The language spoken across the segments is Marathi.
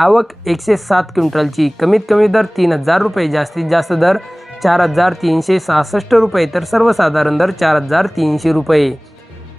आवक एकशे सात क्विंटलची. कमीत कमी दर तीन हजार रुपये जास्तीत जास्त दर चार हजार तीनशे सहासष्ट रुपये तर सर्वसाधारण दर चार हजार तीनशे रुपये.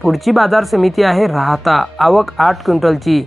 पुढची बाजार समिती आहे राहता. आवक आठ क्विंटलची.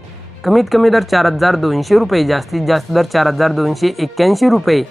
कमीत कमी दर चार हजार दोनशे रुपये जास्तीत जास्त दर चार हजार दोनशे एक्क्याऐंशी रुपये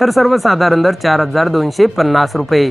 तर सर्वसाधारण दर चार हजार दोनशे पन्नास रुपये.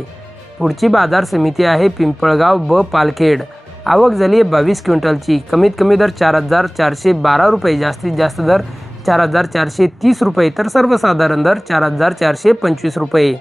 पुढची बाजार समिती आहे पिंपळगाव ब पालखेड. आवक झाली आहे बावीस क्विंटलची. कमीत कमी दर चार हजार चारशे बारा रुपये जास्तीत जास्त दर चार हजार चारशे तीस रुपये. तर सर्वसाधारण दर चार हजार चारशे पंचवीस रुपये.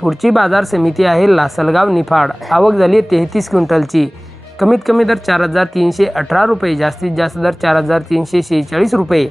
पुढची बाजार समिती आहे लासलगाव निफाड. आवक झाली आहे तेहतीस क्विंटलची. कमीत कमी दर चार हजार तीनशे अठरा रुपये. जास्तीत जास्त दर चार हजार तीनशे शेहेचाळीस रुपये.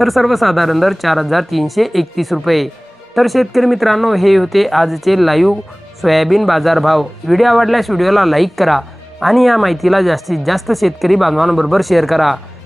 तर सर्वसाधारण दर चार हजार तीनशे एकतीस रुपये. तर शेतकरी मित्रांनो हे होते आजचे लाईव्ह सोयाबीन बाजारभाव. व्हिडिओ आवडल्यास व्हिडिओला लाईक करा आणि या माहितीला जास्तीत जास्त शेतकरी बांधवांबरोबर शेअर करा.